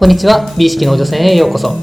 こんにちは。美意識の女性へようこそ。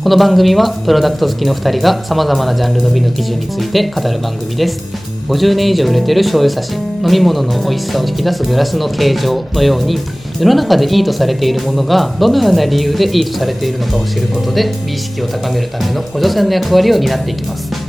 この番組はプロダクト好きの2人がさまざまなジャンルの美の基準について語る番組です。50年以上売れてる醤油差し飲み物の美味しさを引き出すグラスの形状のように世の中でいいとされているものがどのような理由でいいとされているのかを知ることで美意識を高めるための補助線の役割を担っていきます。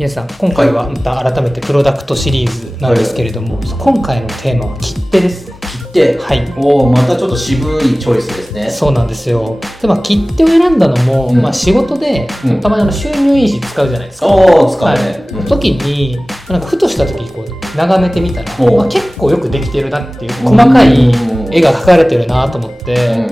皆さん今回はまた改めてプロダクトシリーズなんですけれども、今回のテーマは切手です切手はい。おおまたちょっと渋いチョイスですね。そうなんですよ。で、まあ、切手を選んだのも、うん。まあ、仕事で、うん。たまにあの収入印紙使うじゃないですか。おお使うね、はい。うん。時になんかふとした時にこう眺めてみたら、まあ、結構よくできてるなっていう細かい絵が描かれてるなと思って、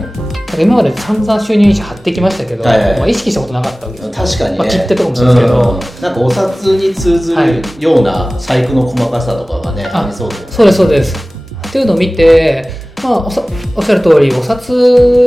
今まで散々収入印紙貼ってきましたけど、はいはいまあ、意識したことなかったわけですよ。確かにね、まあ切手とかもそうですけど。ん。なんかお札に通ずるような細工の細かさとかがね、あありそうだよね。そうですそうですっていうのを見て、まあ、おさおっしゃる通りお札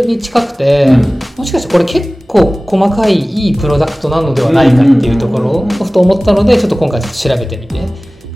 に近くて、うん。もしかしてこれ結構細かいいいプロダクトなのではないかっていうところをふと思ったのでちょっと今回ちょっと調べてみて。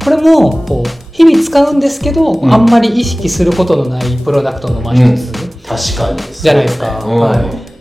これもこう日々使うんですけど、うん。あんまり意識することのないプロダクトのまあ一つ、確かにじゃないですか。はい。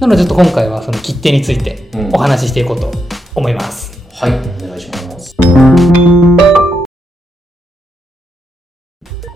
なのでちょっと今回はその切手についてうんお話ししていこうと思います、はい。お願いします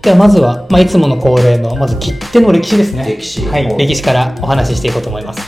ではまずは、まあ、いつもの恒例のまず切手の歴史ですね。歴史。はい、う。ん歴史からお話ししていこうと思います。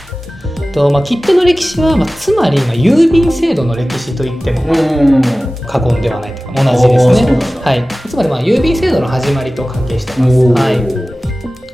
と、まあ、切手の歴史は、まあ、つまり、まあ、郵便制度の歴史といっても、うん過言ではないというか同じですね。はい、つまりまあ郵便制度の始まりと関係してます、はい、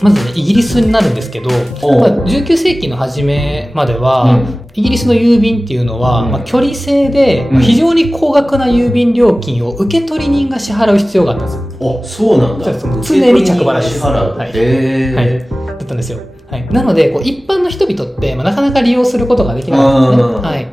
まずねイギリスになるんですけど、おまあ、19世紀の初めまでは、うん。イギリスの郵便っていうのは、うん。まあ、距離制で、うん。非常に高額な郵便料金を受取人が支払う必要があったんですよ。あそうなんだ。常に着払いです。支払う、はい。へえ、はい、だったんですよ。はい、なのでこう一般の人々って、まあ、なかなか利用することができなかったんですね。うん。はい、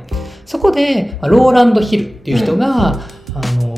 そこで、まあローランド・ヒルっていう人が、あの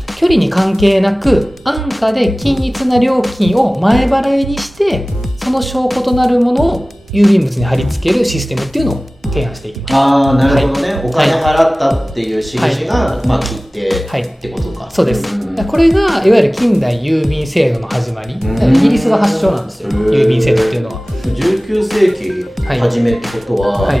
距離に関係なく安価で均一な料金を前払いにしてその証拠となるものを郵便物に貼り付けるシステムっていうのを提案していきます。ああなるほどね、お金払ったっていう印が、まあ切手はい。ってことか、そうです、ん。だからこれがいわゆる近代郵便制度の始まり、イギリスが発祥なんですよ、うん郵便制度っていうのは。19世紀はい初めってことは、はい。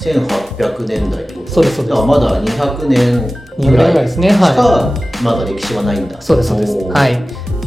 1800年代ってこと？そうですそうです。だからまだ200年200年ぐらいですね。しはい。かまだ歴史はないんだ。そうですそうです。はい。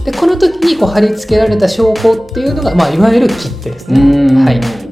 でこの時にこう貼り付けられた証拠っていうのが、まあ、いわゆる切手ですうねん。はい。ち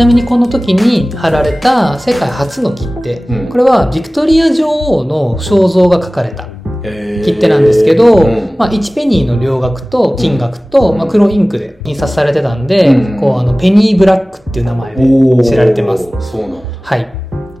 なみにこの時に貼られた世界初の切手、うん。これはビクトリア女王の肖像が描かれた切手なんですけど、うん。まあ、1ペニーの両額と金額と、うん。まあ、黒インクで印刷されてたんで、うん。こうあのペニーブラックっていう名前で知られてます。そうなんだ。はい、ま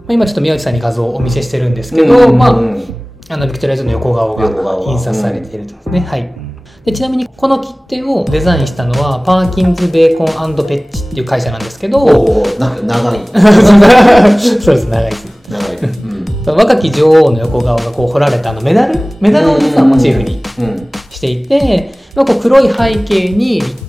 あ、今ちょっと宮内さんに画像をお見せしてるんですけど、うんまあうんあのビクトリア女王の横顔が。印刷されているとですね、はいでちなみにこの切手をデザインしたのはパーキンズ・ベーコンペッチっていう会社なんですけどおーなんか長い。そうです長いです。長い、うん。若き女王の横顔がこう彫られたあのメダルメダルを実はモチーフにうんしていて、まあ、こう黒い背景に立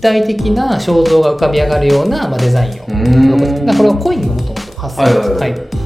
体的な肖像が浮かび上がるような、まあ、デザインをこれはコインがもともと発生はいはいはいはい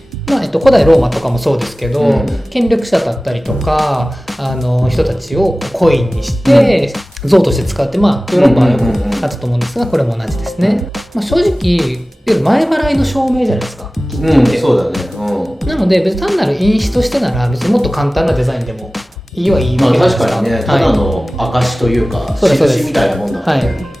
まあえっと、古代ローマとかもそうですけど、うん権力者だったりとかあの人たちをコインにして、像として使って、まあ、ヨーロッパはよくあったと思うんですがこれも同じですね、まあ、正直前払いの証明じゃないですかうん、そうだね。うなので別に単なる印紙としてなら別にもっと簡単なデザインでもいいはいいん。まあわけですか確かにね、ただの証というか、そうですそうです印みたいなもんだはいね。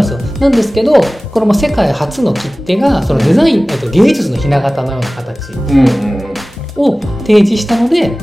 そうなんですよ。なんですけどこれも世界初の切手がそのデザイン、えっと、芸術のひな形のような形。を提示したので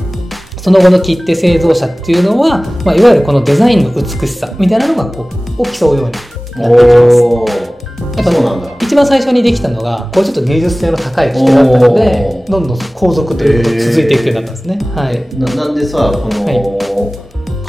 その後の切手製造者っていうのは、まあ、いわゆるこのデザインの美しさみたいなのがこうを競うようになっていきます。やっぱそうなんだ。一番最初にできたのがこうちょっと芸術性の高い切手だったのでどんどん皇族ということが続いていくようになったんですね、はい。ななんでさ、この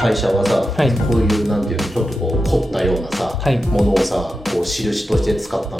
会社はさ、はいこういうなんていうの、ちょっとこう凝ったようなさ、はいものをさ、こう印として使ったの？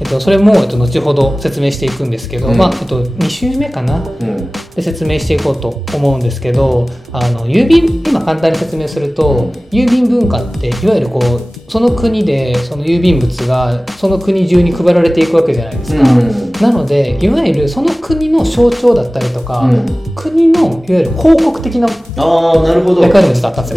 えっと、それも、えっと、後ほど説明していくんですけど、うん。まあえっと、2週目かなうん。で説明していこうと思うんですけどあの郵便今簡単に説明すると、うん。郵便文化っていわゆるこうその国でその郵便物がその国中に配られていくわけじゃないですか。うん。なのでいわゆるその国の象徴だったりとか、うん。国のいわゆる広告的なああなるほど。役割も実はあったんです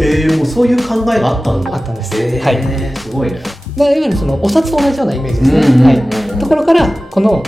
よ。えー、もうそういう考えがあったんだ。あったんです。えー、はいすごいねだからいわゆるそのお札と同じようなイメージですね。はい、ところからこの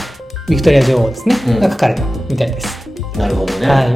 ビクトリア女王ですね、うん。が書かれたみたいです。なるほどね、はい。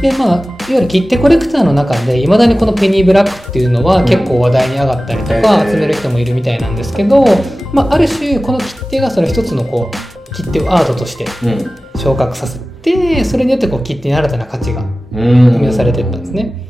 でまあ、いわゆる切手コレクターの中でいまだにこのペニーブラックっていうのは結構話題に上がったりとか集める人もいるみたいなんですけど、まあ、ある種この切手がその一つのこう切手をアートとしてうん。昇格させてそれによってこう切手に新たな価値がうん。生み出されていったんですね。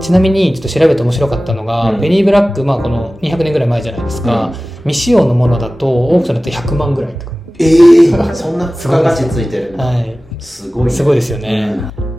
ちなみにちょっと調べて面白かったのが、うん。ペニーブラック、まあ、この200年ぐらい前じゃないですか、未使用のものだとオークションだと100万ぐらいとか、えー、そんな付加価値ついてるはい、すごいね。すごいですよね、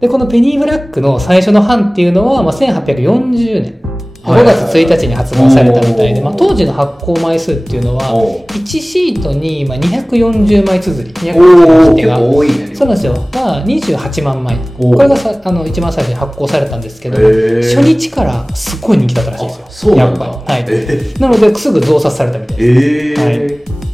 でこのペニーブラックの最初の版っていうのは、まあ、1840年5はい。はいはい月1日に発売されたみたいで、まあ、当時の発行枚数っていうのはお1シートにまあ240枚綴り。240おー結枚いね。そうなんですよ、まあ、28万枚。これがさあの一番最初に発行されたんですけど初日からすっごい人気だったらしいですよ。やっぱり、はい、えなのですぐ増刷されたみたいです。えー。はい。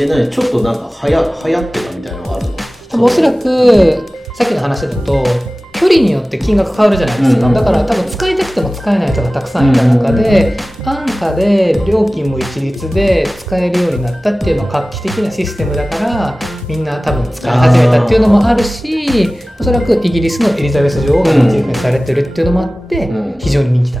え何ちょっとなんかはや流行ってたみたいなのがあるの？多分おそらくさっきの話だと距離によって金額変わるじゃないですか、うんうんだから多分使いたくても使えない人がたくさんいた中で、安価で料金も一律で使えるようになったっていうのは画期的なシステムだからみんな多分使い始めたっていうのもあるしおそらくイギリスのエリザベス女王がモチーフにされてるっていうのもあって、うん。非常に人気だ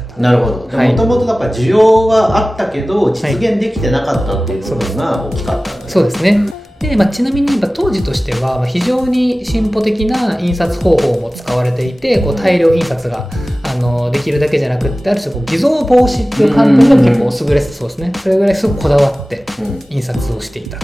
った、なるほど。はい。もともとだから需要はあったけど実現できてなかったっていう部分が大きかったんだね。そうですねで、まあ、ちなみにまあ当時としてはまあ非常に進歩的な印刷方法も使われていてこう大量印刷があのできるだけじゃなくってある種こう偽造防止っていう観点でも結構優れてそうですね。それぐらいすごくこだわってうん。印刷をしていた。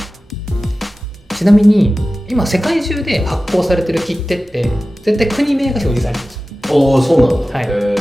ちなみに今世界中で発行されてる切手って絶対国名が表示されてるんですよ。おおそうなんだ、はい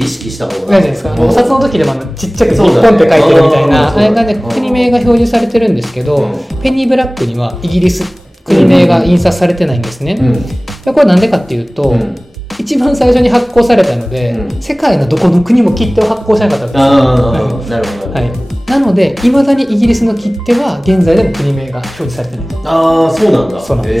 意識した方が。ないですか？お札の時でもちっちゃく日本って書いてるみたいなあーあれがね国名が表示されてるんですけど、うん。ペニーブラックにはイギリス国名が印刷されてないんですね、うん。でこれなんでかっていうと、うん。一番最初に発行されたので、うん。世界のどこの国も切手を発行しなかったんです。よああなるほど、はい、なのでいまだにイギリスの切手は現在でも国名が表示されてない。ああそうなんだ。そうなんで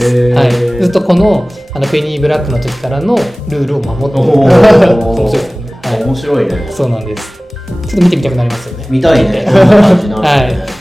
す、はい、ずっとこのあのペニーブラックの時からのルールを守ってる。お 面白いですよね、面白いね。そうなんです。ちょっと見てみたくなりますよね。見たいね。はい。ね。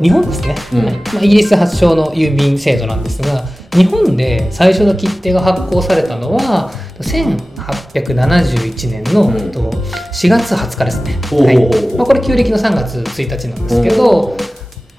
日本ですね、うん。はい。まあ、イギリス発祥の郵便制度なんですが日本で最初の切手が発行されたのは1871年の、うん。えっと4月20日ですね、はい。まあ、これ旧暦の3月1日なんですけど、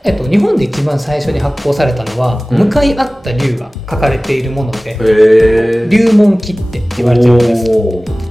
えっと、日本で一番最初に発行されたのは、うん。向かい合った竜が書かれているもので、へえ竜門切手って言われてるんです。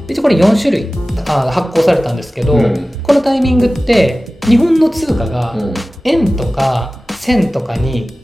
一応これ4種類あ発行されたんですけど、うん。このタイミングって日本の通貨がうん。円とか線とかに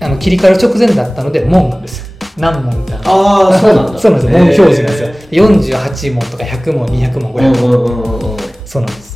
あの切り替える直前だったので門なんですよ。何門みたいなああそうなんだ。そうなんですよ。門表示なんですよ。へ48問とか100問200問500問、そうなんです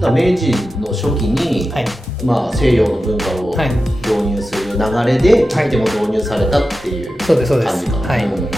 だ明治の初期に、はい。まあ、西洋の文化をはい。導入する流れで切手も導入されたっていう感じかな、はい。うん。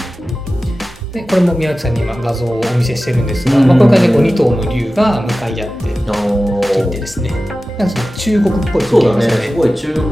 でこれも宮内さんに今画像をお見せしてるんですが、うん。まあ、これからねこう2頭の竜が向かい合って切手ですね。なんかその中国っぽいそうだね。ですごい中国っ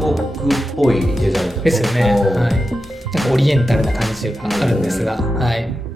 ぽいデザインだねですよね、うん。はい、なんかオリエンタルな感じがあるんですが、はい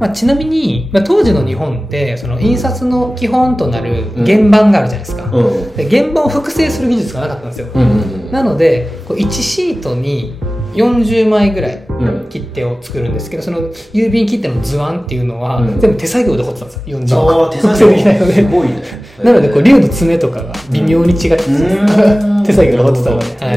まあ、ちなみに、まあ、当時の日本ってその印刷の基本となる原版があるじゃないですか、うん。で原版を複製する技術がなかったんですよ、うんうんなのでこう1シートに40枚ぐらいうん。切手を作るんですけどその郵便切手の図案っていうのはうん。全部手作業で彫ってたんですよ。40ああ手作複製できないのでね。なのでこう竜の爪とかが微妙に違ってて、手作業で彫ってたので、は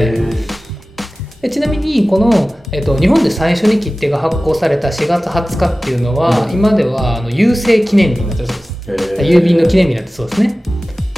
い、でちなみにこの、えっと、日本で最初に切手が発行された4月20日っていうのは、うん。今ではあの郵政記念日になってるそうです。郵便の記念日になってそうですね。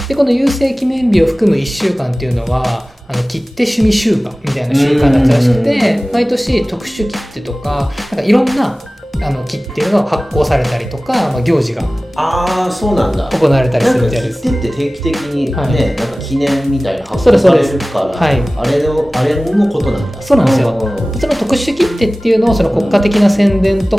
でこの郵政記念日を含む1週間っていうのはあの切手趣味週間みたいな週間だったらしくうてん。毎年特殊切手とかなんかいろんなあの木っていうのが発行されたりとか、まあ、行事がああそうなんだ。行われたりするみたいです。切手って定期的にね、はい。なんか記念みたいな発行されるからはい。あれのあれのことなんだ。そうなんですよ。うんその特殊切手っていうのをその国家的な宣伝と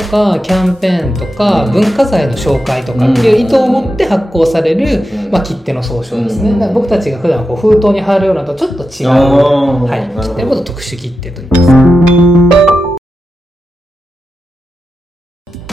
かキャンペーンとかうん。文化財の紹介とかっていう意図を持って発行される、うんまあ、切手の総称ですね、うんだから僕たちが普段こう封筒に貼るようなのとちょっと違う、はい、切手のことを特殊切手と言います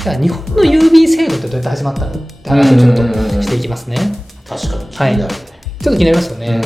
じゃあ日本の郵便制度ってどうやって始まったのって話をちょっとしていきますね。確かに気になるね、ちょっと気になりますよね、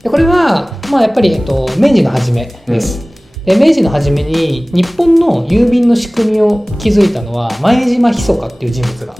うでこれは、まあ、やっぱり、えっと、明治の初めです、で明治の初めに日本の郵便の仕組みを築いたのは前島密かっていう人物が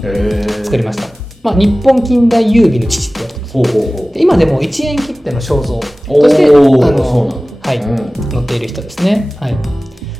作りました、まあ、日本近代郵便の父って言われてます。ほうほうほう。で今でも1円切手の肖像おとしてあの、だ。はいうん。載っている人ですね、はい、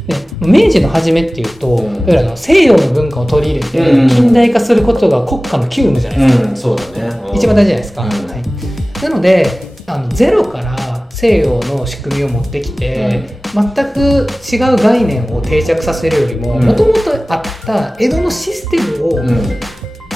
で明治の初めっていうと、うん。いわゆるあの西洋の文化を取り入れてうん。近代化することが国家の急務じゃないですか、うん、そうだね、うん。一番大事じゃないですか、うん。はい、なのであのゼロから西洋の仕組みを持ってきて、全く違う概念を定着させるよりもうん。もともとあった江戸のシステムをうん。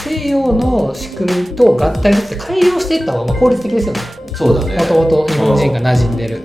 西洋の仕組みと合体させて改良していった方がまあ効率的ですよね。そうだね。もともと日本人が馴染んでる。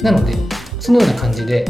うなのでそのような感じで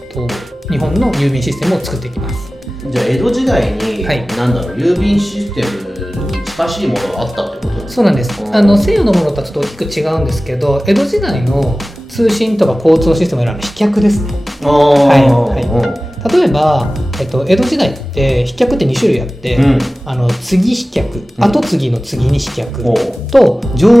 と日本の郵便システムを作っていきます。んじゃあ江戸時代に、はい。なんだろう郵便システムに近しいものがあったってこと？そうなんです。うん。あの西洋のものとはちょっと大きく違うんですけど江戸時代の通信とか交通のシステムの飛脚ですね。はい。はい。例えば、えっと、江戸時代って飛脚って2種類あって、うん。あの次飛脚うん。後継ぎの次に飛脚、と常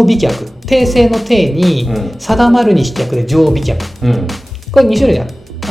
備客訂正の定にうん。定まるに飛脚で常備客うん。これ2種類あ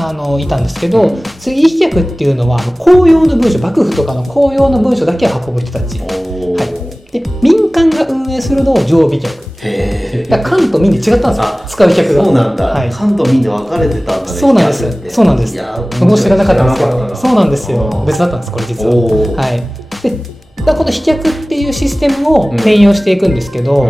あのいたんですけど、うん次飛脚っていうのは公用の文書幕府とかの公用の文書だけを運ぶ人たち。はい。で民間が運営するのを常備客へえだ関と民で違ったんです使う客が。そうなんだ、はい。関東民で分かれてたんだねそうなんです。そうなんです。いや僕も知らなかったんですけど。そうなんですよ。うん別だったんですこれ実は。はい。でだこの飛脚っていうシステムをうん。転用していくんですけど、うん。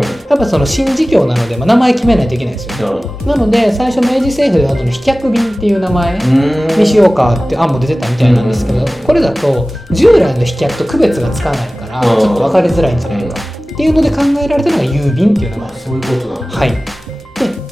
やっぱその新事業なので、まあ、名前決めないといけないんですようんなので最初明治政府ではその飛脚便っていう名前うん。にしようかって案も出てたみたいなんですけど、うんこれだと従来の飛脚と区別がつかないからうん。ちょっと分かりづらいんじゃないかっていうので考えられたのが郵便っていう名前。あそういうことなんだ。はい、で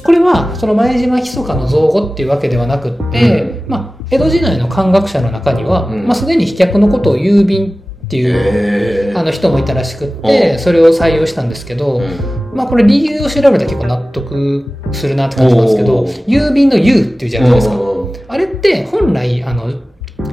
これはその前島密かの造語っていうわけではなくって、まあ、江戸時代の漢学者の中には、うん。まあ、すでに飛脚のことを郵便っていう、へえあの人もいたらしくっうてんそれを採用したんですけど、うん。まあ、これ理由を調べたら結構納得するなって感じなんですけど郵便の「郵」っていうじゃないですか、うんあれって本来あの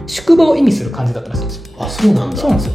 宿場を意味する漢字だったらしいんですよ。あそうなんだ。そうなんですよ。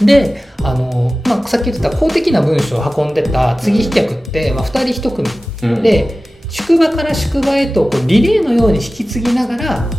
へであの、まあ、さっき言ってた公的な文書を運んでた次飛脚って、まあ、2人1組で宿場から宿場へとこうリレーのように引き継ぎながら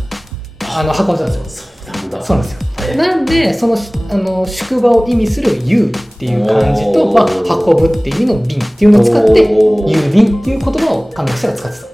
あの運んでたんですよ。そうなんだ。そうなんですよなんでそのあの宿場を意味する「郵」っていう漢字と、まあ、運ぶっていう意味の「便」っていうのを使って郵便っていう言葉を漢学者が使ってた。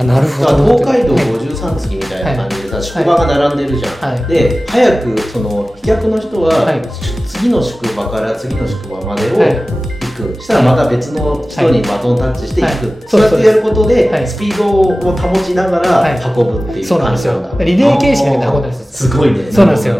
あなるほど。東海道はい53次みたいな感じでさ、宿場が並んでるじゃん、はい。で早くその飛脚の人は、はい。次の宿場から次の宿場までをく、したらまた別の人にバトンタッチしていく、はい。そうやってやることで、はい。スピードを保ちながはい。ら運ぶっていうそうなんですよ。感じだリレー形式で運んでるんですすごいね。そうなんですよ。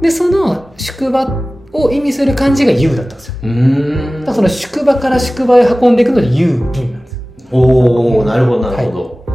でその宿場を意味する漢字が「郵」だったんですよ。うーん。だからその宿場から宿場へ運んでいくので郵便なんですおおなるほどなるほど、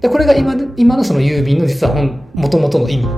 でこれが今で今のその郵便の実はもともとの意味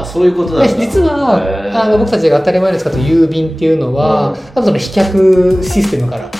あそういうこと実はあの僕たちが当たり前に使った郵便っていうのは、うん。多分その飛脚システムから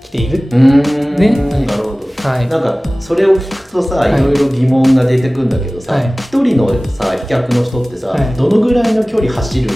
来ている、ね。なるほど。はい。なんかそれを聞くとさ、はい。いろいろ疑問が出てくるんだけどさはい。一、人のさ飛脚の人ってさ、はい。どのぐらいの距離走る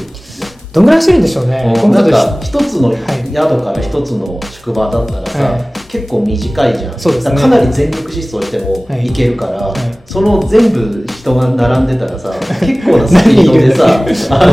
どんぐらいしてるんでしょうね。うん。なんか一つのはい。宿から一つの宿場だったらさ、はい。結構短いじゃん。そうですね。だかなり全力疾走してもはい。いけるから、い。その全部人が並んたらさ結構なスピードでさあ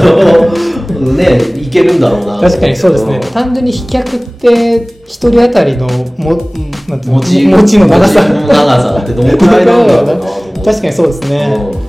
のねいけるんだろうな確かにそうですね。ん。単純に飛脚って一人当たりのもうんなんて持ち持ちの長さ。長さってどのくらいなんだろうな確かにそうですね、うん。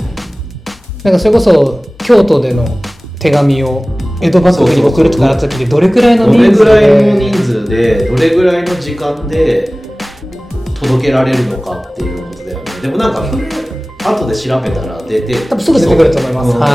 なんかそれこそ京都での手紙を江戸幕府に送るとかなった時でどれくらいのどれぐ人数らいので人数でどれぐらいの時間で届けられるのかっていうことだよね。でもなんか後で調べたら出て多分すぐ出てくると思います、う。んは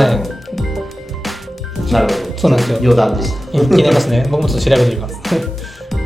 い。なるほど。そうなんですよ。余談でした。気になりますね。僕もちょっと調べてみます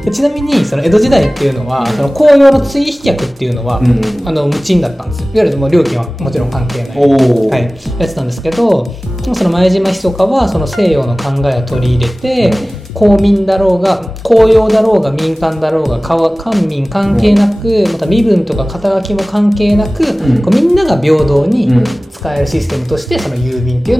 でちなみにその江戸時代っていうのはその紅葉の追飛脚っていうのは、うんあの無賃だったんですよ。いわゆるもう料金はもちろん関係ない。はい、やつなんですけどその前島ひそかはその西洋の考えを取り入れて、公民だろうが公用だろうが民間だろうが官民関係なく、また身分とか肩書きも関係なく、ん。こうみんなが平等にうん。使えるシステムとしてその郵便っていう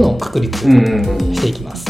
のを確立うんうん。していきます。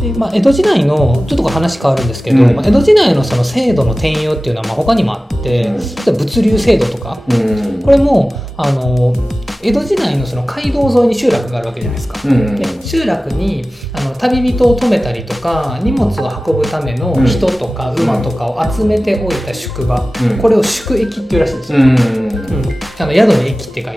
でまあ、江戸時代のちょっと話変わるんですけど、うん。まあ、江戸時代のその制度の転用っていうのはまあ他にもあって、うん。例えば物流制度とかうん。これもあの江戸時代のその街道沿いに集落があるわけじゃないですか。うんで集落にあの旅人を止めたりとか荷物を運ぶための人とかうん。馬とかを集めておいた宿場、うん。これを宿駅っていうらしいんですよ、あの宿に駅って書い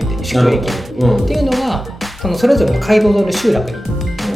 て宿駅。うん。っていうのがそのそれぞれの街道沿いの集落に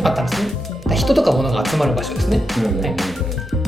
あったんですね人とか物が集まる場所ですね。うん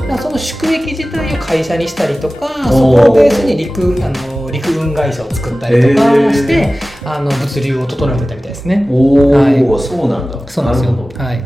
はい。その宿駅自体を会社にしたりとかそこをベースに陸あの陸運会社を作ったりとかしてあの物流を整えてたみたいですね。おお、はい。そうなんだ。そうなんですよ。はい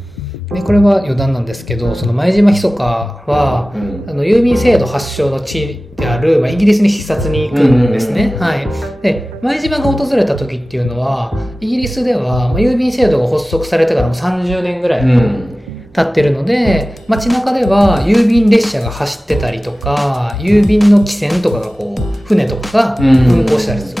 でこれは余談なんですけどその前島ひそかは、うん。あの郵便制度発祥の地である、まあ、イギリスに視察に行くんですね。うんはい、で前島が訪れた時っていうのはイギリスでは、まあ、郵便制度が発足されてからもう30年ぐらいうん。経ってるので、街中では郵便列車が走ってたりとか郵便の汽船とかがこう船とかが運行したりする。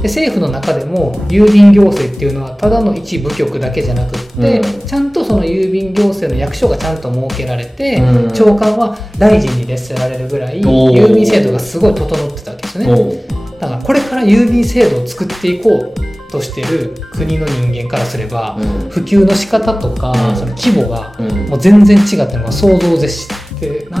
で政府の中でも郵便行政っていうのはただの一部局だけじゃなくって、うん。ちゃんとその郵便行政の役所がちゃんと設けられて、うん。長官は大臣に列せられるぐらい郵便制度がすごい整ってたわけですよね。だからこれから郵便制度を作っていこうとしてる国の人間からすれば、うん。普及の仕方とか、うん。その規模がうん。もう全然違ったのが想像を絶してな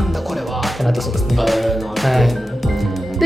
んだこれはってなったそうですね、えーなるほど。ね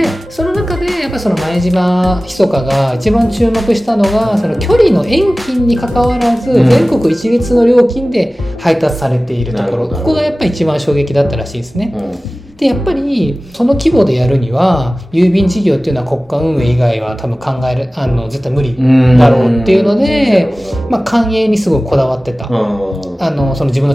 でその中でやっぱりその前島ひそかが一番注目したのがその距離の遠近にかかわらず、うん。全国一律の料金で配達されているところ。なるほどここがやっぱり一番衝撃だったらしいですね。うん。でやっぱりその規模でやるには郵便事業っていうのは国家運営以外は多分考えるあの絶対無理うん。だろうっていうので、うん。まあ、官営にすごいこだわってた、うん。あのその自分の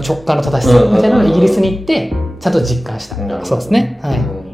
直感の正しさみたいなのをイギリスに行ってちゃんと実感した、そうですね、はい、うん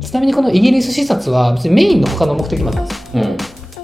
ちなみにこのイギリス視察は別にメインの他の目的もあったんですよ。うん。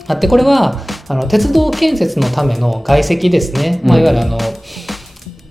あってこれはあの鉄道建設のための外石ですね、まあ、うんいわゆるあの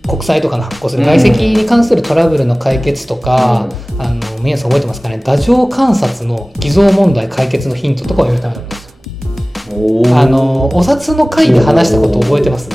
国債とかの発行する。外石に関するトラブルの解決とか、あの皆さん覚えてますかね。太政観察の偽造問題解決のヒントとかをやるためなんですよ。あのお札の回で話したこと覚えてます？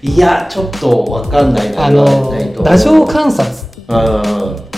いやちょっとわかんないなあのれないと。太政観察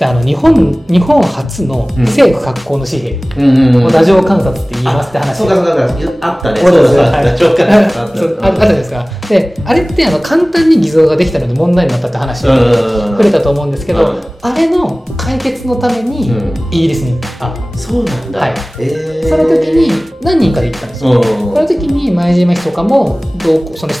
あの日本日本初の政府格好の紙幣。うんうんうん。を太政観察って言いますって話。そうかそうかそうか。あったね。そうです。そうだはい。そうかあった。ああったじゃないですか。であれってあの簡単に偽造ができたので問題になったって話触れたと思うんですけど、うん。あれの解決のためにうん。イギリスに。行った、そうなんだ。はい。え。ーその時に何人かで行ったんですよ、うん。その時に前島氏とかも同行その視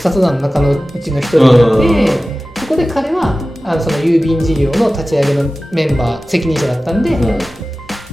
察団の中のうちの一人で、うんそこで彼はあのその郵便事業の立ち上げのメンバー責任者だったんで、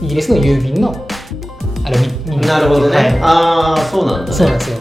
イギリスの郵便のあれみうんな。るほどね、はい。ああそうなんだね。そうなんですよ。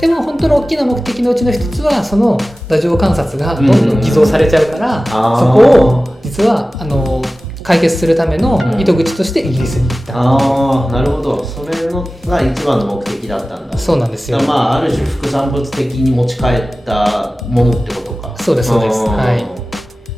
でも本当の大きな目的のうちの一つはその太政観察がどんどん偽造されちゃうから、あー。そこを実はあの解決するためのうん。糸口としてイギリスに行った、ああなるほど。それのが一番の目的だったんだ。そうなんですよ。まあある種副産物的に持ち帰ったものってことかそうですそうです。はい。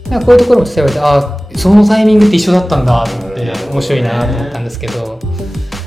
だからこういうところも伝えられてああそのタイミングって一緒だったんだと思って面白いなと思ったんですけど、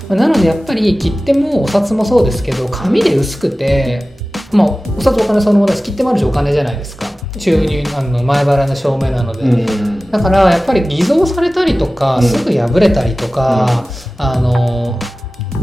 まあなのでやっぱり切手もお札もそうですけど紙で薄くてまあお札お金そのものです切手もあるしお金じゃないですか。収入あの前払いの証明なので、うん。だからやっぱり偽造されたりとか、うん。すぐ破れたりとか、あの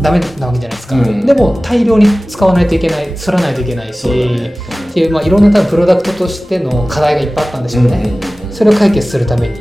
ダメなわけじゃないですか、うん。でも大量に使わないといけない刷らないといけないし、ね。っていう、まあ、いろんな多分プロダクトとしての課題がいっぱいあったんでしょうね、うんうんうん。それを解決するために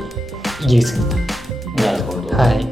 イギリスに行っなるほど。た、はい。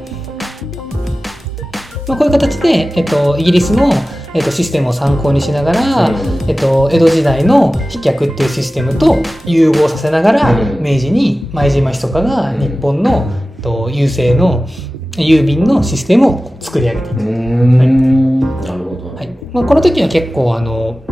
まあ、こういう形で、えっと、イギリスの、えっと、システムを参考にしながら、うん。えっと、江戸時代の飛脚っていうシステムと融合させながら、うん。明治に前島密かがうん日本の、えっと、郵政の郵便のシステムを作り上げていく、うーん。なるほど、はい。まあ、この時は結構あの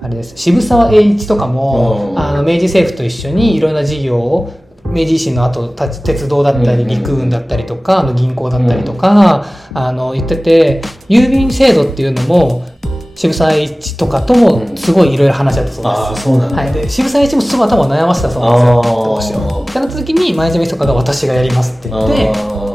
ああれです。渋沢栄一とかも、うん。あの明治政府と一緒にいろんな事業を明治維新の後た鉄道だったり陸運だったりとかあの銀行だったりとか、あの言ってて郵便制度っていうのも渋沢栄一とかともすごいいろいろ話し合ったそうです。ああそうなんだ、はい、で渋沢栄一もすごい頭を悩ませたそうなんですよ。どうしよう。ってなった時に前島密とかが私がやりますって言ってあ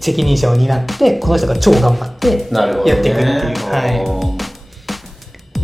責任者を担ってこの人が超頑張ってーなるほど、ね、やっていくっていう。は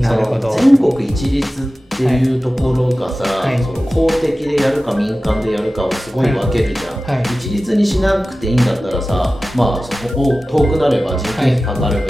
なるほど。全国一律っていうところがさ、はい。その公的でやるか民間でやるかをすごい分けるじゃん、はい。はい。一律にしなくていいんだったらさまあそこを遠くなれば人件費かかる分、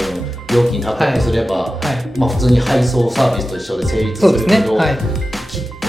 料金高くすれば、はい。まあ、普通に配送サービスと一緒で成立するけど、ね。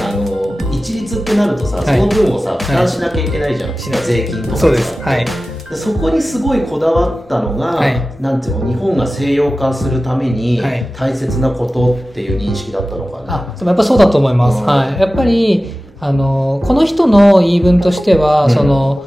あの一律ってなるとさ、はい。その分をさ負担しなきゃいけないじゃん、税金とかさでそこにすごいこだわったのが、はい。なんていうの日本が西洋化するためにはい。大切なことっていう認識だったのかな、あでもやっぱそうだと思います、うん。はい、やっぱりあのこの人の言い分としては、うん。その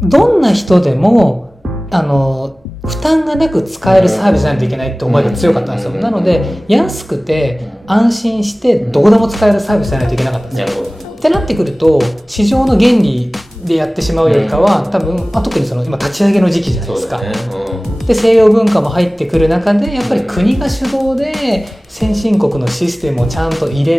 どんな人でもあの負担がなく使えるサービスじゃないといけないって思いが強かったんですよ、うん。なので安くて安心してどこでも使えるサービスじゃないといけなかったんですよ、ってなってくると市場の原理でやってしまうよりかは、多分、まあ、特にその今立ち上げの時期じゃないですか、ね、うん。で西洋文化も入ってくる中でやっぱり国が主導で先進国のシステムをちゃんと入れ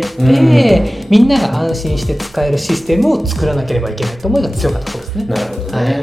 て、うん。みんなが安心して使えるシステムを作らなければいけないと思いが強かったそうですね。なるほどね、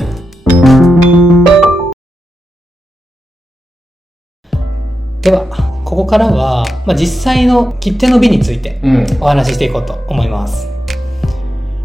ではここからは、まあ、実際の切手の美についてうん。お話ししていこうと思います。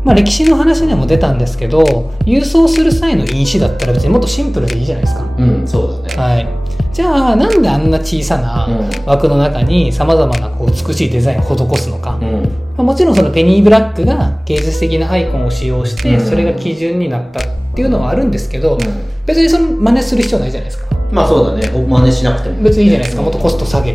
まあ、歴史の話でも出たんですけど郵送する際の印紙だったら別にもっとシンプルでいいじゃないですか。うんそうだね、はい、じゃあなんであんな小さなうん。枠の中にさまざまなこう美しいデザインを施すのか、まうん。あもちろんそのペニーブラックが芸術的なアイコンを使用してうん。それが基準になったっていうのはあるんですけど、うん。別にその真似する必要ないじゃないですか。まあそうだね。お真似しなくても。別にいいじゃないですか。もっとコスト下げ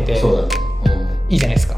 て。そうだね。いいじゃないですか、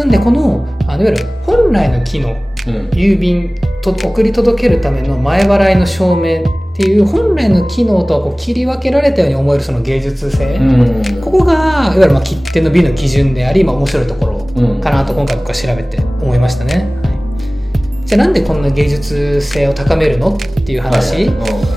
なんでこのあのいわゆる本来の機能うん。うん郵便と送り届けるための前払いの証明っていう本来の機能とはこう切り分けられたように思えるその芸術性、うん。ここがいわゆるまあ切手の美の基準であり、まあ、面白いところうん。かなと今回僕は調べて思いましたね、はい、じゃあなんでこんな芸術性を高めるのっていう話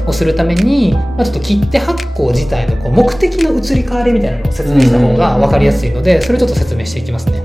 をするために、まあ、ちょっと切手発行自体のこう目的の移り変わりみたいなのを説明した方が分かりやすいのでそれをちょっと説明していきますね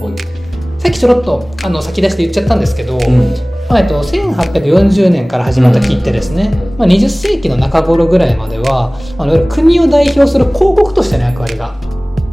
きちょろっとあの先出しで言っちゃったんですけど、うん。まあえっと、1840年から始まった切手ですね、うん。まあ、20世紀の中頃ぐらいまではあの国を代表する広告としての役割が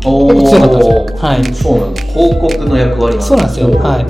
強かったんですよ。ーはい。そうなんだ。広告の役割そうなんですよ、はい。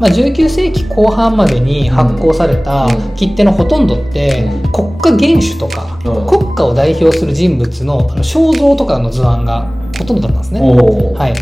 まあ、19世紀後半までに発行されたうん。切手のほとんどって、うん。国家元首とか、うん。国家を代表する人物の肖像とかの図案がほとんどだったんですね。はい、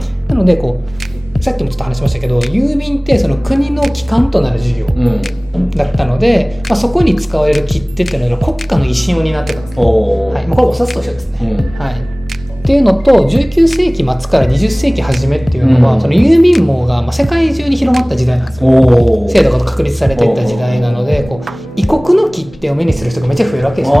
なのでこうさっきもちょっと話しましたけど郵便ってその国の機関となる事業うん。だったので、まあ、そこに使われる切手っていうのは国家の威信を担ってたんですはい。まあ、これお札と一緒ですね。うん。はい、っていうのと19世紀末から20世紀初めっていうのは、うん。その郵便網がまあ世界中に広まった時代なんですよ。制度が確立されていった時代なのでこう異国の切手を目にする人がめっちゃ増えるわけですよね。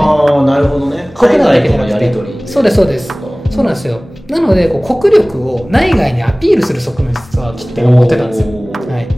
ああなるほどね。国海外とのやりて取りそうですそうです。うん。そうなんですよなのでこう国力を内外にアピールする側面実は切手が持ってたんですよ。はい。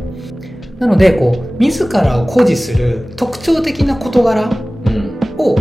なのでこう自らを誇示する特徴的な事柄うん。を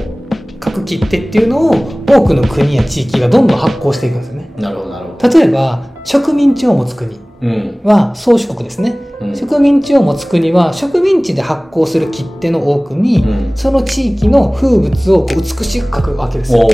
書く切手っていうのを多くの国や地域がどんどん発行していくんですよね。なるほどなるほど。例えば植民地を持つ国うん。は宗主国ですね、うん。植民地を持つ国は植民地で発行する切手の多くに、うん。その地域の風物を美しく書くわけですよ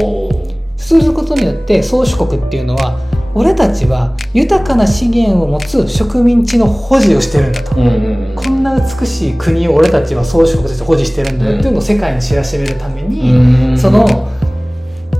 することによって宗主国っていうのは俺たちは豊かな資源を持つ植民地の保持をしてるんだと、うんうんこんな美しい国を俺たちは宗主国として保持してるんだよっていうのを世界に知らしめるために、うんその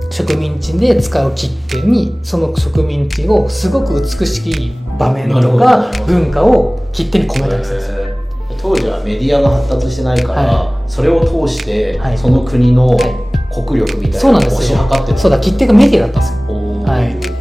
植民地で使う切手にその植民地をすごく美しい場面とか文化を切手に込めたりするんですよ。えー。当時はメディアが発達してないから、はそれを通して、はい。その国のはい国力みたいそうなのを推しなんですよ。量ってた。そうだ切手がメディアだったんですよ。はい。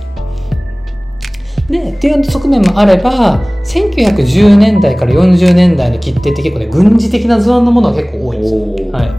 でっていう側面もあれば1910年代から40年代の切手って結構ね軍事的な図案のものが結構多いんですよ、はい、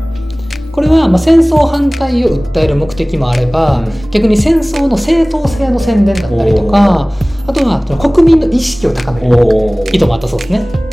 これはまあ戦争反対を訴える目的もあれば、うん。逆に戦争の正当性の宣伝だったりとかあとは国民の意識を高めるお意図もあったそうですね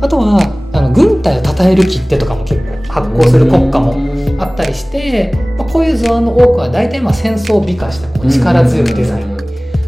あとはあの軍隊を称える切手とかも結構発行する国家もあったりして、まあ、こういう図案の多くは大体まあ戦争を美化したこう力強いデザインに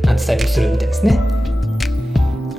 なってたりもするみたいですね。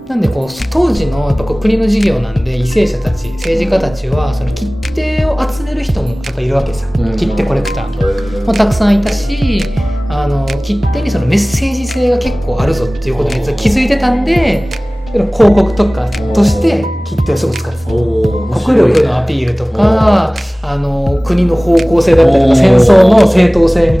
なんでこう当時のやっぱこう国の事業なんで為政者たち政治家たちはその切手を集める人もやっぱいるわけですよ、うん。切手コレクターうんもたくさんいたしあの切手にそのメッセージ性が結構あるぞっていうことに気づいてたんで広告とかとして切手をすごく使っ国力のアピールとか、あの国の方向性だったりとか戦争の正当性み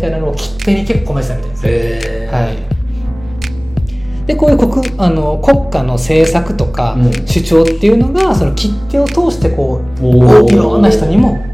たいなのを切手に結構込めてたみたいです、はい、でこういう国あの国家の政策とかうん。主張っていうのがその切手を通してこういろんな人にも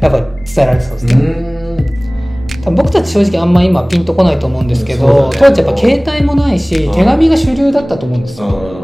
やっぱり伝えられてたんですうね、ん。多分僕たち正直あんま今ピンとこないと思うんですけど、ね。当時やっぱ携帯もないしうん。手紙が主流だったと思うんですよ、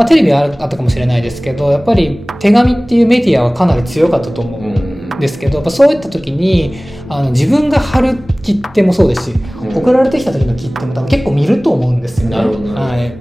まあ、テレビはあったかもしれないですけどやっぱり手紙っていうメディアはかなり強かったと思ううんんですけどやっぱそういった時にあの自分が貼る切手もそうですし、うん。送られてきた時の切手も多分結構見ると思うんですよね。なるほどなはい。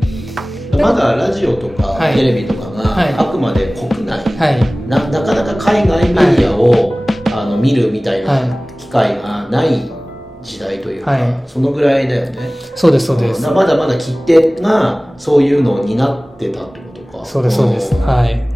まだラジオとかはい。テレビとかが、はい。あくまで国内。はい。ななかなか海外メディアを、あの見るみたいはな機会がない時代というか、はい。そのぐらいだよね。そうですそうです。なまだまだ切手がそういうのになってたってことか。そうですそうです。ん。はい。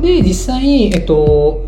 で実際えっと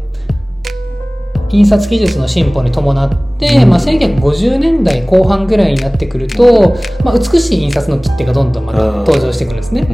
印刷技術の進歩に伴って、うん。まあ、1950年代後半ぐらいになってくると、まあ、美しい印刷の切手がどんどんまたうん。登場してくるんですね。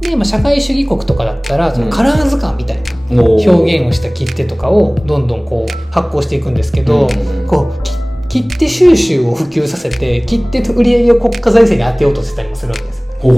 で、まあ、社会主義国とかだったらそのカラー図鑑みたいなうん表現をした切手とかをどんどんこう発行していくんですけど、うんこうき切手収集を普及させて切手と売り上げを国家財政に当てようとしてたりもするわけです。なる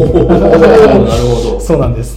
ほど。そうなんです。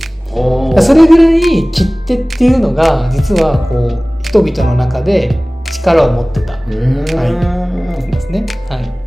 それぐらい切手っていうのが実はこう人々の中で力を持ってたはい。ですね。はい。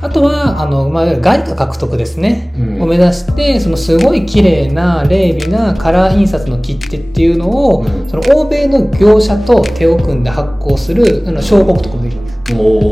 あとはあの、まあ、外貨獲得ですね、うん。を目指してそのすごい綺麗な鋭利なカラー印刷の切手っていうのを、うん。その欧米の業者と手を組んで発行するあの小国とかもできるんです。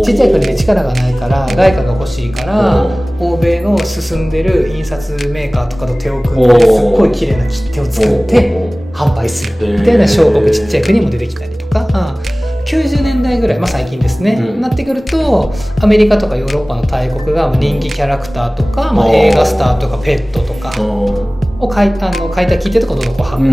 ちっちゃい国で力がないから外貨が欲しいからうん欧米の進んでる印刷メーカーとかと手を組んですっごい綺麗な切手を作って販売するみたいな小国ちっちゃい国も出てきたりとか90年代ぐらい、まあ、最近ですね、うん。なってくるとアメリカとかヨーロッパの大国がまあ人気キャラクターとか、まあ、映画スターとかペットとかを書いの書いた切手とかをどんどんこう発うん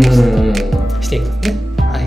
行していくんですね。は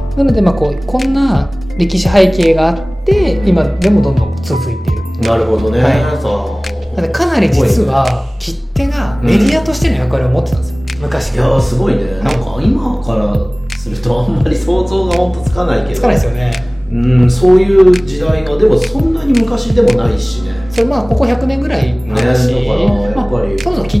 い、なのでまあこうこんな歴史背景があって今でもどんどん続いている。なるほどね、はい。なのでかなり実は切手がメディアとしての役割を持ってたんですよ、昔い。やーすごいね、なんか今からするとあんまり想像が本当つかないけど。つかないですよね。うんそういう時代がでもそんなに昔でもないしね。それまあここ100年ぐらいの話、ねだからやっぱり。まあ、そもそも切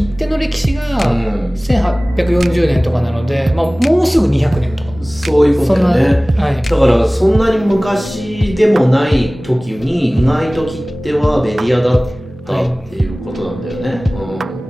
手の歴史がうん。1840年とかなので、まあ、もうすぐ200年とか。そういうことだよね。はい。だからそんなに昔でもない時に意外と切手はメディアだったっていうことなんだよね、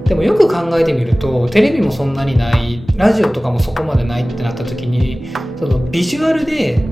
でもよく考えてみるとテレビもそんなにないラジオとかもそこまでないってなった時にそのビジュアルで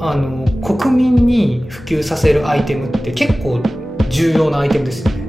あの国民に普及させるアイテムって結構重要なアイテムですよね。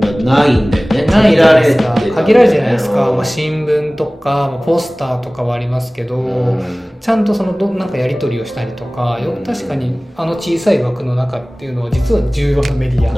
うん、ないんだよね。ないじゃないですか。限られるじゃないですか、うん。まあ、新聞とか、まあ、ポスターとかはありますけど、うん。ちゃんとそのどなんかやり取りをしたりとかようん。確かにあの小さい枠の中っていうのは実は重要なメディア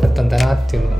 だったんだなっていうのを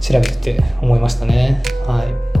調べてて思いましたね。はい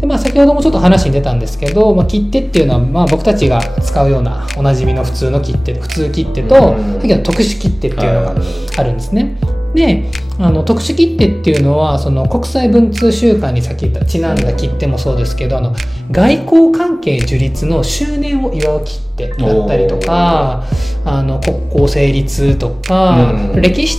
でまあ、先ほどもちょっと話に出たんですけど、まあ、切手っていうのはまあ僕たちが使うようなおなじみの普通の切手普通切手と、特殊切手っていうのがあるんですね。であの特殊切手っていうのはその国際文通週間に先言ったちなんだ切手もそうですけどあの外交関係樹立の周年を祝う切手だったりとかあの国交成立とか、うん歴史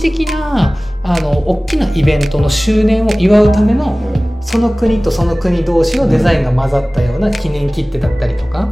的なあの大きなイベントの周年を祝うためのその国とその国同士のデザインが混ざったような記念切手だったりとか。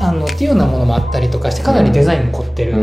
あのっていうようなものもあったりとかしてかなりデザインも凝ってる。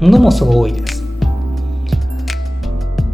のもすごい多いです。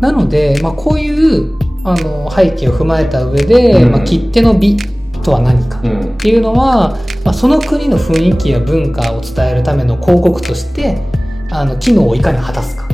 なので、まあ、こういうあの背景を踏まえた上で、うん。まあ、切手の美とは何かうん。っていうのは、まあ、その国の雰囲気や文化を伝えるための広告としてあの機能をいかに果たすか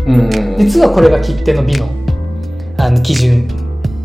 実はこれが切手の美のあの基準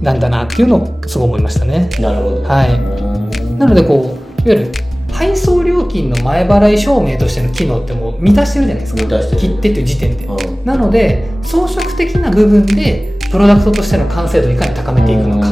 なんだなっていうのをすごい思いましたね。なるほど。はい。うん。なのでこういわゆる配送料金の前払い証明としての機能ってもう満たしてるじゃないですか。満たしてる。切手っていう時点で。うん。なので装飾的な部分でプロダクトとしての完成度をいかに高めていくのか。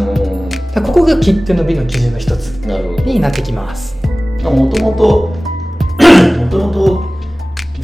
ここが切手の美の基準の一つになってきます。もともともともと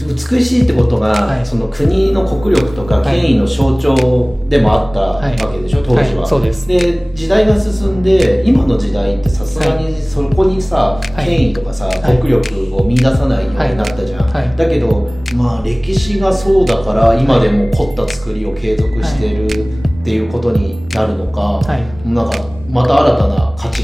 美しいってことが、はい。その国の国力とかはい。権威の象徴でもあったはい。わけでしょ、当時は、はい。そうです。で時代が進んで今の時代ってさすがにそこにさ、はい。権威とかさ、はい。国力を見出さないようになったじゃん、はい。はいだけどまあ歴史がそうだから今でも凝った作りを継続してるっていうことになるのか、はい。なんかまた新たな価値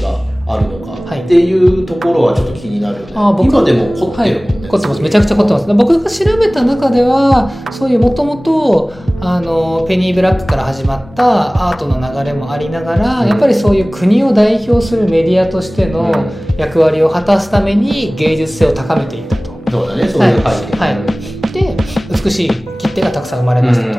があるのか、はい。っていうところはちょっと気になるよね。あー僕今でも凝ってるもんね、はい、凝ってます。めちゃくちゃ凝ってます。僕が調べた中ではそういうもともとあのペニー・ブラックから始まったアートの流れもありながら、うん。やっぱりそういう国を代表するメディアとしてのう役割を果たすために芸術性を高めていったと。そうだね。そういう背景、はい。はい。で美しい切手がたくさん生まれましたと、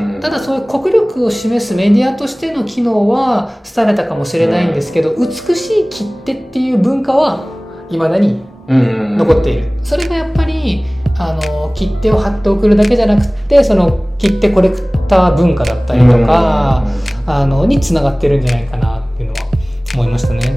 うんただそういう国力を示すメディアとしての機能は廃れたかもしれないんですけど、美しい切手っていう文化はいまだにうん残っている、それがやっぱりあの切手を貼って送るだけじゃなくてその切手コレクター文化だったりとか、あのにつながってるんじゃないかなっていうのは思いましたね。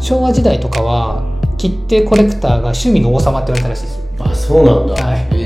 昭和時代とかは切手コレクターが趣味の王様って言われたらしいですあそうなんだ、はい。ええ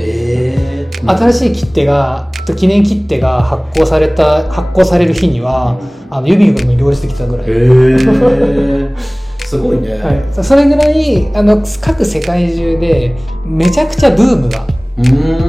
新しい切手が記念切手が発行された発行される日にはあの指組に両立できてたぐらい、へえ すごいね、はい、それぐらいあの各世界中でめちゃくちゃブームが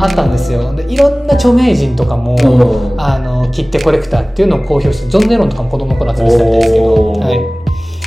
あったんですよ。でいろんな著名人とかも、うん。あの切手コレクターっていうのを公表してジョン・レロンとかも子供の頃集めてたみたいですけど、はい、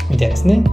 みたいですね。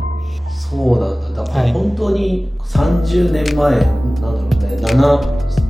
そうなんだ。だからはい。本当に30年前、なんだろうね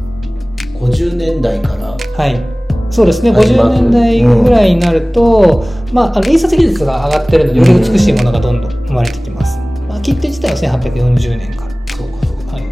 750年代から。はい。そうですね。始ま50る年代ぐらいになると、まあ、あの印刷技術が上がってるのでより美しいものがどんどん生まれてきます、まあ、切手自体は1840年から。そうかそうか。はい、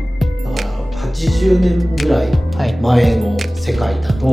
だから80年ぐらいはい。前の世界だと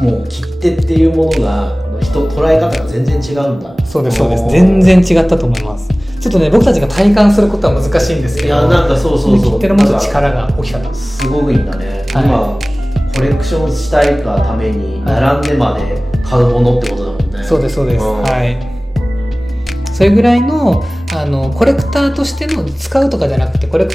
もう切手っていうものが人捉え方が全然違うんだ。そうですそうです。全然違ったと思います。ちょっとね僕たちが体感することは難しいんですけどいやなんかそうそうそう。切手の持つ力が大きかった。すごくいいんだね、はい。今コレクションしたいがために並んでまで買うものってことだもんね、そうですそうです、ん。はい。それぐらいのあのコレクターとしての使うとかじゃなくてコレク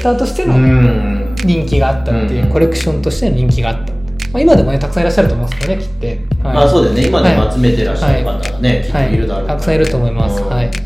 ターとしてうのん人気があったっていう、うん。コレクションとしての人気があった、まあ、今でもねたくさんいらっしゃると思いますけどね切って、はい。まあそうだよね。今でも集めてらっしゃる方がね、きっといるだろうはい、たくさんいると思います、うん。はい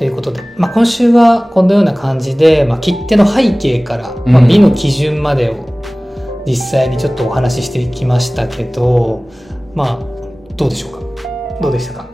ということで、まあ、今週はこのような感じで、まあ、切手の背景から、まあ、うん。美の基準までを実際にちょっとお話ししてきましたけどまあどうでしょうか？どうでしたか？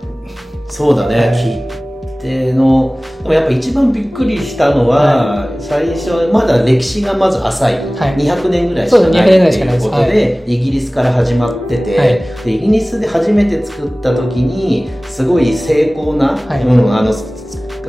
そうだね、切手のでもやっぱ一番びっくりしたのは、最初まだ歴史がまず浅い、はい。200年ぐらいしかない200年ぐらいうことですで、イギリスから始まってて、はい。でイギリスで初めて作った時にすごい精巧な、はい。うん、あの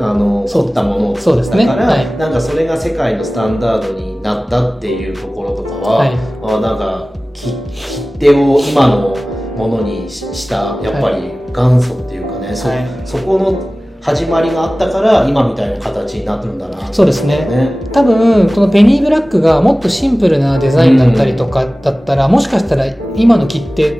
あのそう。凝ったものをそうです作ったから、ねはい。なんかそれが世界のスタンダードになったっていうところとかは、はい。あなんか切切手を今のものにししたやっぱり元祖っていうかね、そはい。そこの始まりがあったから今みたいな形になってるんだな。そうですね。ね。多分このペニーブラックがもっとシンプルなデザインだったりとかだったら、もしかしたら今の切手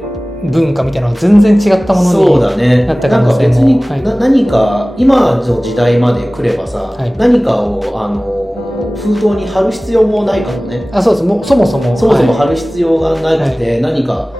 文化みたいなのは全然違ったものにそうだねなった可能性もか別に、はい。な何か今の時代まで来ればさ、はい。何かをあの封筒に貼る必要もないかもね。あそうです。もうそもそも。そもそもはい。貼る必要がなくて、何か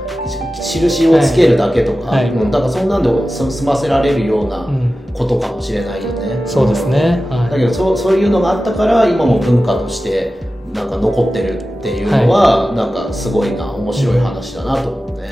し印をつけるだけとか、はい。はいうんだからそんなんで済済ませられるようなうん、ことかもしれないよね、そうですね、はい。だけどそうそういうのがあったから今も文化としてなんか残ってるっていうのは、なんかすごいな面白い話だなと思うね、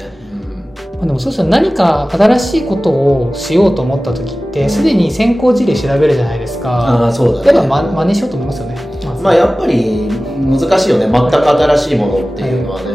まあ、でもそうしたら何か新しいことをしようと思った時ってすでに先行事例調べるじゃないですか。ああそうだね。やっぱ、ま、真似しようと思いますよね、まず。まあやっぱり難しいよね。全く新しいものっていうのはね、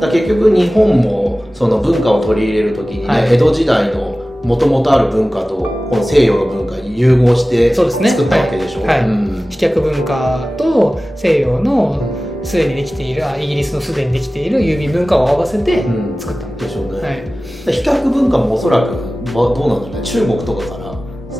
だから結局日本もその文化を取り入れる時にね、はい。江戸時代のもともとある文化とこの西洋の文化融合してそうですね。作ったわけでしょ。はい。はいうん。飛脚文化と西洋のすでにできているあイギリスのすでにできている郵便文化を合わせてうん。作った、でしょうね、はい。飛脚文化もおそらくはどうなんだろうね。中国とかから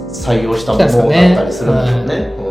採用したものだったりするんだろうね。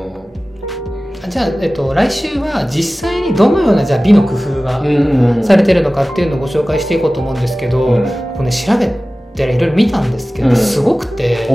あじゃあ、えっと、来週は実際にどのようなじゃあ美の工夫がうんうんうん。されてるのかっていうのをご紹介していこうと思うんですけど、うん。これね、調べたらいろいろ見たんですけど、うん。すごくて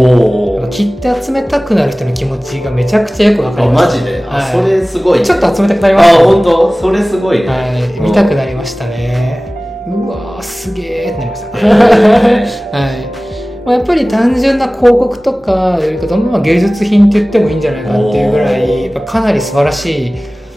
切って集めたくなる人の気持ちがめちゃくちゃよくわかありましたマジで、あはい。それすごいね。ちょっと集めたくなりあました本当？それすごいね、はい、うん見たくなりましたね。うわーすげーってなりましたへ はい。まあ、やっぱり単純な広告とかよりかどんどん芸術品って言ってもいいんじゃないかっていうぐらいやっぱかなり素晴らしい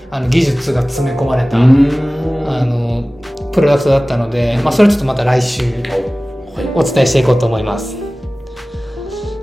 あの技術が詰め込まれた、あのプロダクトだったので、まあ、それちょっとまた来週はいお伝えしていこうと思います。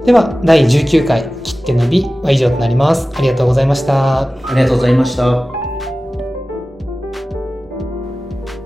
では第19回「切手の美」は以上となります。ありがとうございました。ありがとうございました。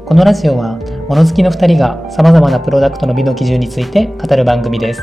このラジオは物好きの2人がさまざまなプロダクトの美の基準について語る番組です。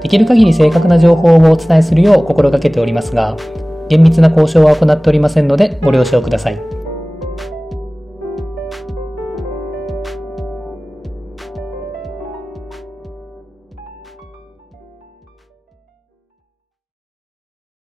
できる限り正確な情報をお伝えするよう心がけておりますが厳密な交渉は行っておりませんのでご了承ください